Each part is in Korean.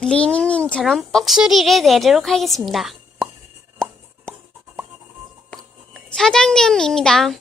리니님처럼 뻑소리를 내도록 하겠습니다. 사장님입니다.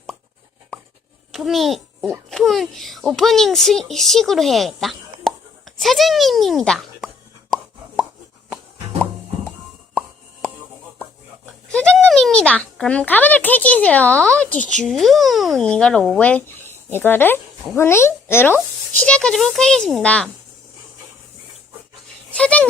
오프닝, 오픈, 오프닝 시, 식으로 해야겠다. 사장님입니다. 사장님입니다. 그럼 가보도록 할게요. 쭈쭈. 이거를 오븐, 이거를 오븐으로 시작하도록 하겠습니다.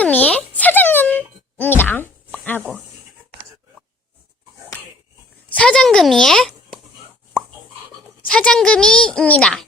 사장님이 사장님입니다. 하고 사장금이의 사장금이입니다.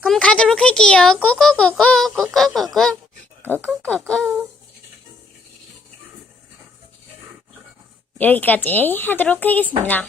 그럼 가도록 할게요. 꼬꼬꼬꼬 꼬꼬꼬꼬 꼬꼬꼬꼬 여기까지 하도록 하겠습니다.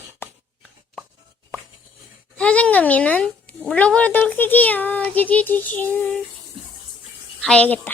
사장금이는 물러보도록 할게요. 찌찌찌찌 가야겠다.